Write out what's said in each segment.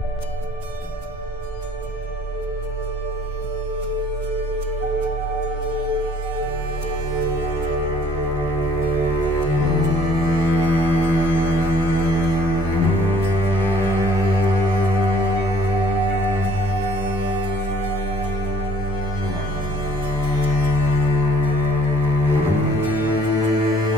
うん。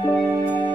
Música